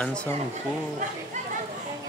फान्सङको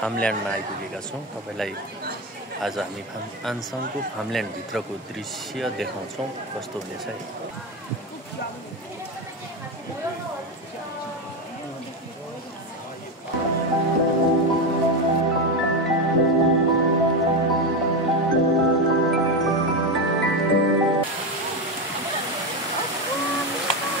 फार्मल्यान्डमा आइपुगेका छौँ। तपाईँलाई आज हामी फार्म फान्सङको फार्मल्यान्डभित्रको दृश्य देखाउँछौँ। कस्तो हुनेछ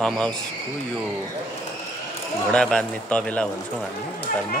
फार्म हाउसको यो घोडा बाँध्ने तबेला भन्छौँ हामी नेपालमा।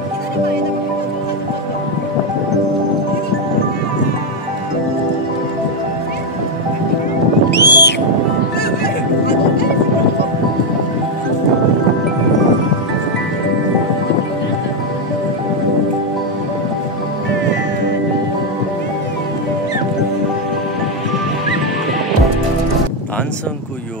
भान्सङको यो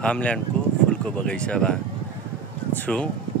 फार्मल्यान्डको फुलको बगैँचामा छु।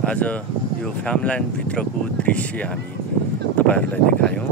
आज यो फार्मल्यान्डभित्रको दृश्य हामी तपाईँहरूलाई देखायौँ।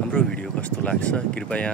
हाम्रो भिडियो कस्तो लाग्छ? कृपया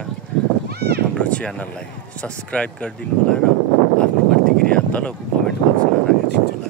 हाम्रो च्यानललाई सब्सक्राइब गरिदिनु होला र आफ्नो प्रतिक्रिया तलको कमेन्ट बक्समा राखिदिनु होला